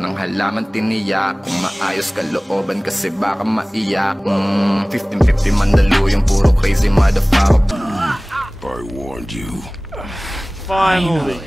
Nang halaman tiniyak Kung maayos ka looban kasi baka maiyak mm, 15-50 mandaluyong puro crazy motherfucker I warned you. Finally.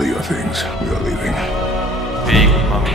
Gather your things. We are leaving. Big mommy.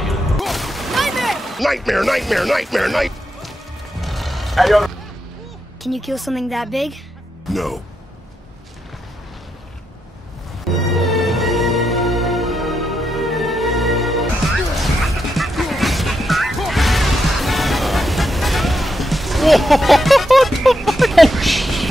Nightmare, nightmare, nightmare, night. Can you kill something that big? No.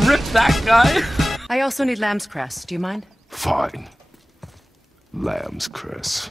Rip that guy. I also need lamb's cress. Do you mind? Fine. Lamb's cress.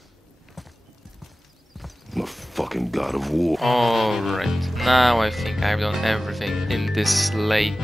I'm a fucking god of war. Alright, now I think I've done everything in this lake.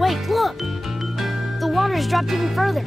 Wait, look! The water's dropped even further.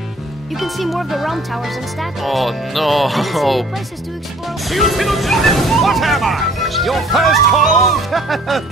You can see more of the realm towers and statues. Oh I can see no! new places to explore. What am I? Your first hole?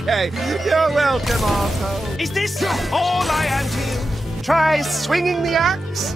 okay, you're welcome, Arthur. Is this all I am to you? Try swinging the axe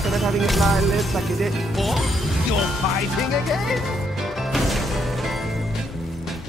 instead of having it lie limp like you did before. You're fighting again?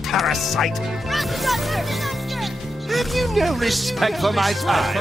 Parasite! Have you no respect for my time?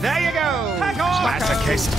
There you go! Masochist!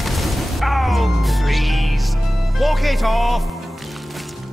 Oh, please! Walk it off!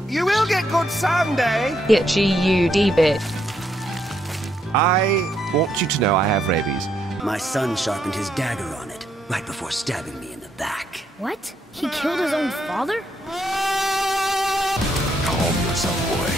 You will get good someday! Itchy you D-bit. I want you to know I have rabies. My son sharpened his dagger on it right before stabbing me in the back. What? He killed his own father? Calm yourself, boy.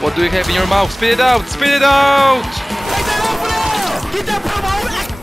What do you have in your mouth? Spit it out! Spit it out!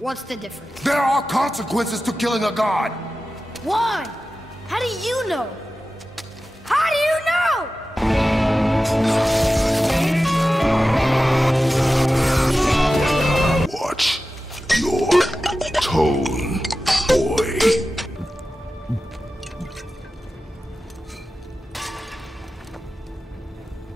What's the difference? There are consequences to killing a god. Why? How do you know? How do you know?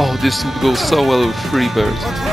Oh, this would go so well with Freebird.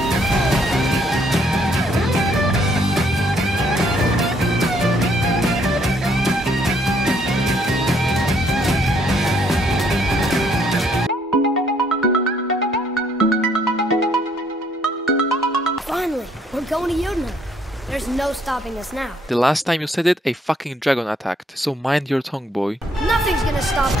There's no stopping us now. The last time you said it, a fucking dragon attacked, so mind your tongue, boy. Nothing's gonna stop us.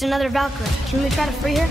It's another Valkyrie. Can we try to free her?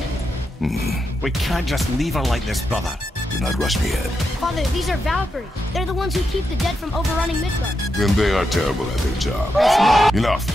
Mm-hmm. We can't just leave her like this, brother. Do not rush me, Ed. Father, these are Valkyries. They're the ones who keep the dead from overrunning Midgard. Then they are terrible at their job. Enough.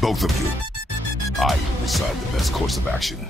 Both of you. I will decide the best course of action.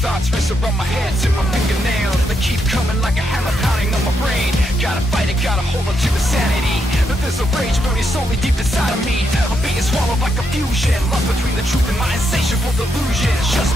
Thoughts race around my head to my fingernails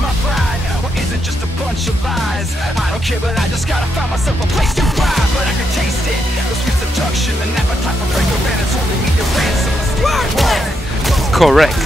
my pride, or is it just a bunch of lies? I don't care, but I just gotta find myself a place to thrive But I can taste it, the sweet seduction An appetite for breaker and it's holding me to ransom Correct.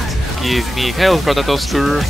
Give me health, Protatoster.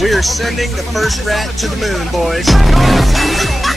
We are sending the first rat to the moon, boys.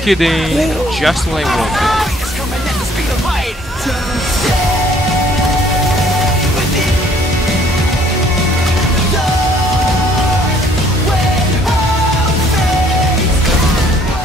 Kidding. Just what I wanted.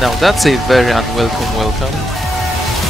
Now that's a very unwelcome welcome.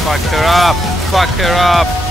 Fuck her up! Fuck her up!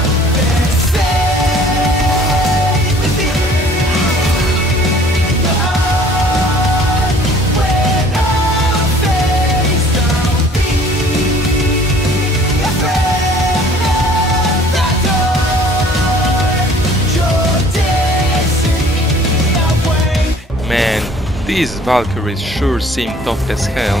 These Valkyries sure seem tough as hell.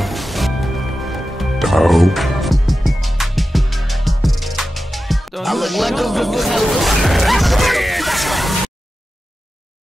Dope.